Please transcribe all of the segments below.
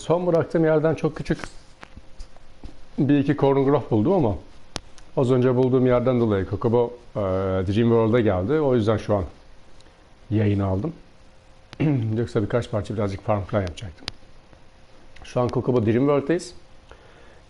Son bıraktığım yerden çok küçük bir iki kornograf buldum ama az önce bulduğum yerden dolayı Kokobo e, Dream World'a geldi. O yüzden şu an yayını aldım. Yoksa birkaç parça birazcık farm falan yapacaktım. Şu an Kokobo Dream World'dayız.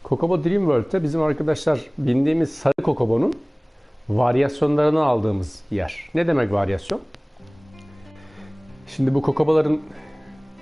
Kokobo Dream World'te bizim arkadaşlar bindiğimiz sarı Kokobo'nun varyasyonlarını aldığımız yer. Ne demek varyasyon? Şimdi bu kokobaların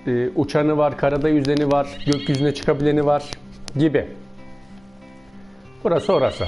e, uçanı var, karada yüzeni var, gökyüzüne çıkabileni var gibi. Burası orası.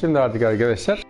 Şimdi artık arkadaşlar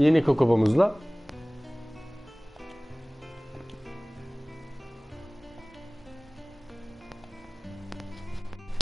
yeni kokobomuzla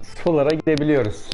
sulara gidebiliyoruz.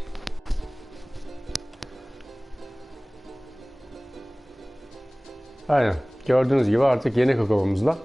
Aynen. Gördüğünüz gibi artık yeni kokobomuzla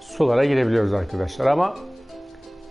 sulara girebiliyoruz arkadaşlar. Ama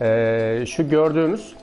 eee, şu gördüğünüz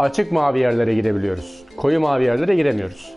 açık mavi yerlere girebiliyoruz. Koyu mavi yerlere giremiyoruz.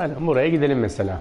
Aynen buraya gidelim mesela.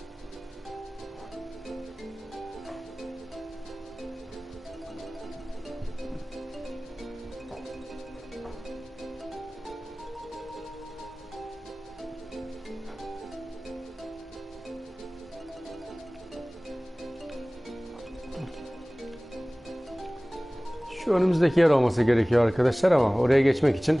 Şu önümüzdeki yer olması gerekiyor arkadaşlar ama oraya geçmek için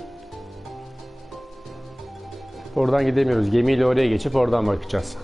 oradan gidemiyoruz. Gemiyle oraya geçip oradan bakacağız.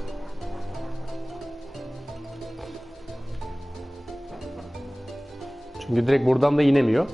Çünkü direkt buradan da inemiyor.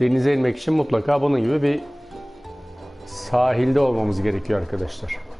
Denize inmek için mutlaka bunun gibi bir sahilde olmamız gerekiyor arkadaşlar.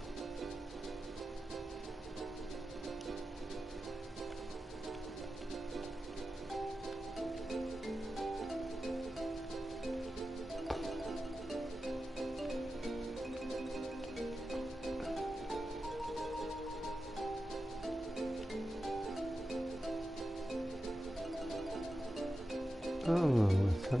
Allah Allah sen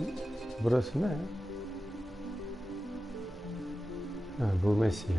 burası ne? Ha, bu Mesih.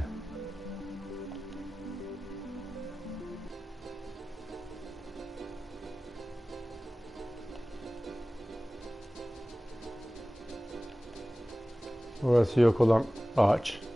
Burası yok olan ağaç.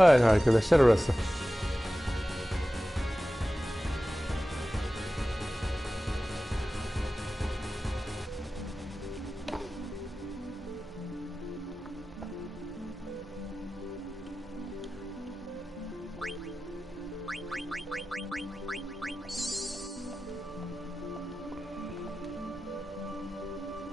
Evet arkadaşlar orası.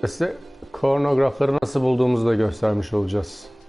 Size kornografları nasıl bulduğumuzu da göstermiş olacağız.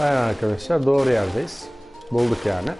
Aynen arkadaşlar doğru yerdeyiz. Bulduk yani.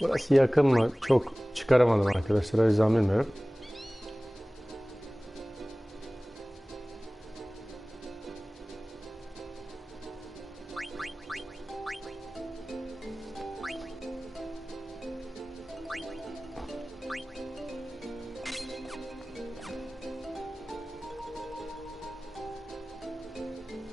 Burası yakın mı? Çok çıkaramadım arkadaşlar. O yüzden bilmiyorum.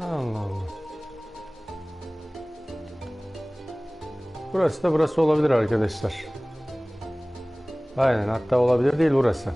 Allah Allah. Burası da burası olabilir arkadaşlar. Aynen hatta olabilir değil burası.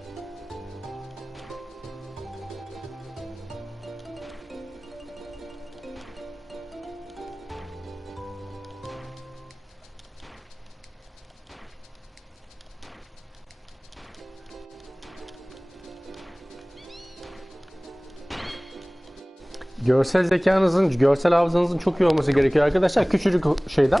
Görsel zekanızın, görsel hafızanızın çok iyi olması gerekiyor arkadaşlar. Küçücük şeyden,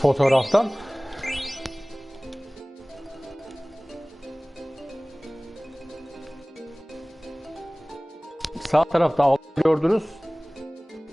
fotoğraftan. Sağ tarafta altta gördüğünüz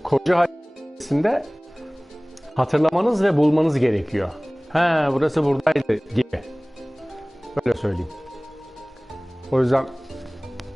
koca haritesinde hatırlamanız ve bulmanız gerekiyor. He burası buradaydı gibi. Öyle söyleyeyim. O yüzden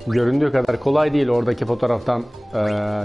göründüğü kadar kolay değil oradaki fotoğraftan eee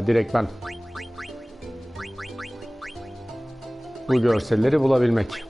direkt ben bu görselleri bulabilmek.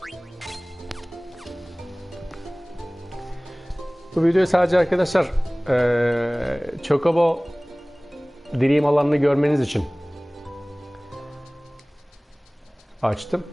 Bu videoyu sadece arkadaşlar eee Chocobo Dream alanını görmeniz için açtım.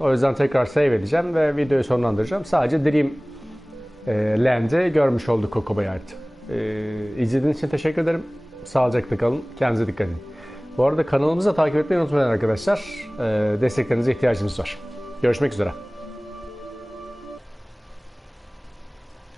O yüzden tekrar save edeceğim ve videoyu sonlandıracağım. Sadece Dream e, Land'i görmüş olduk Kokobo'ya ait. E, izlediğiniz için teşekkür ederim. Sağlıcakla kalın. Kendinize dikkat edin. Bu arada kanalımızı da takip etmeyi unutmayın arkadaşlar. E, desteklerinize ihtiyacımız var. Görüşmek üzere.